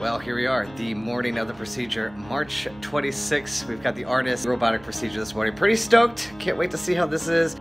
Well, here we are, the morning of the procedure, March 26th. We've got the ARTAS robotic procedure this morning. Pretty stoked. Can't wait to see how this is.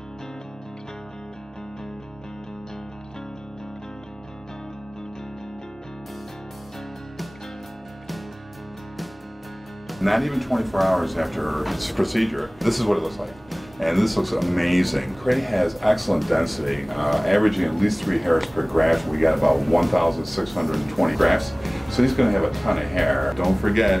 Not even 24 hours after its procedure, this is what it looks like. And this looks amazing. Crate has excellent density, uh, averaging at least three hairs per graft. We got about 1,620 grafts. So he's going to have a ton of hair. Don't forget,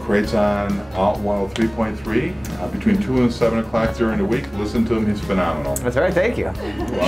Crate's on Alt 103.3 uh, between 2 and 7 o'clock during the week. Listen to him, he's phenomenal. That's right, thank you.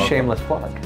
Shameless plug.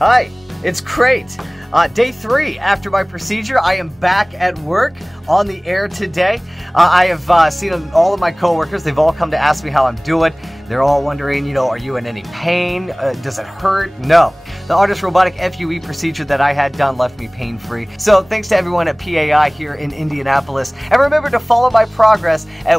Hi, it's Crate. Uh, day three after my procedure, I am back at work on the air today. Uh, I have uh, seen all of my coworkers. They've all come to ask me how I'm doing. They're all wondering, you know, are you in any pain? Uh, does it hurt? No. The ARTAS Robotic FUE procedure that I had done left me pain free. So thanks to everyone at PAI here in Indianapolis. And remember to follow my progress at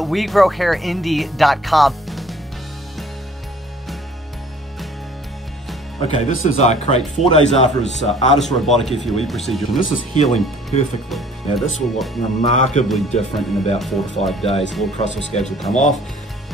WeGrowHairIndy.com. Okay, this is uh, Crate four days after his uh, ARTAS robotic FUE procedure, and this is healing perfectly. Now, this will look remarkably different in about four to five days. The little crustal scabs will come off,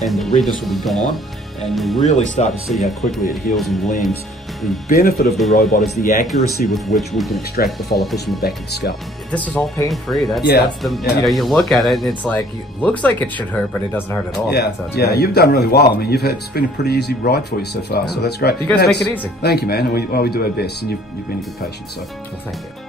and the redness will be gone, and you'll really start to see how quickly it heals and blends. The benefit of the robot is the accuracy with which we can extract the follicles from the back of the scalp. This is all pain free. That's Yeah, that's the yeah. you know you look at it and it's like it looks like it should hurt, but it doesn't hurt at all. Yeah, So yeah, great. you've done really well. I mean, you've had, it's been a pretty easy ride for you so far, so that's great. You guys That's- make it easy. Thank you, man. And we, well, we do our best, and you've, you've been a good patient, so. Well, thank you.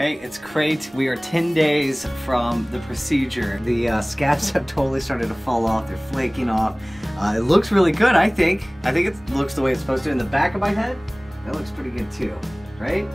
Hey, it's Crate. We are 10 days from the procedure. The uh, scabs have totally started to fall off. They're flaking off. Uh, it looks really good, I think. I think it looks the way it's supposed to. In the back of my head, that looks pretty good too, right?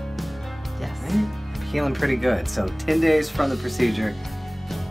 Yes. Right? Healing pretty good. So 10 days from the procedure,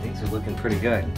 things are looking pretty good.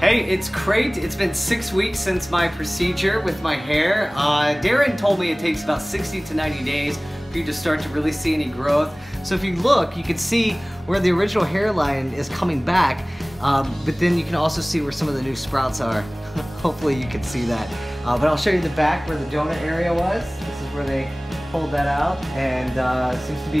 Hey, it's Crate. It's been six weeks since my procedure with my hair. Uh, Darren told me it takes about 60 to 90 days for you to start to really see any growth. So if you look, you can see where the original hairline is coming back, um, but then you can also see where some of the new sprouts are. Hopefully you can see that. Uh, but I'll show you the back where the donut area was. This is where they pulled that out and uh, seems to be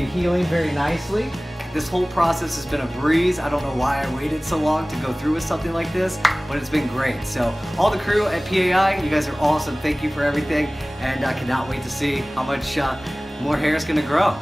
healing very nicely. This whole process has been a breeze. I don't know why I waited so long to go through with something like this, but it's been great. So all the crew at PAI, you guys are awesome. Thank you for everything, and I cannot wait to see how much uh, more hair is gonna grow.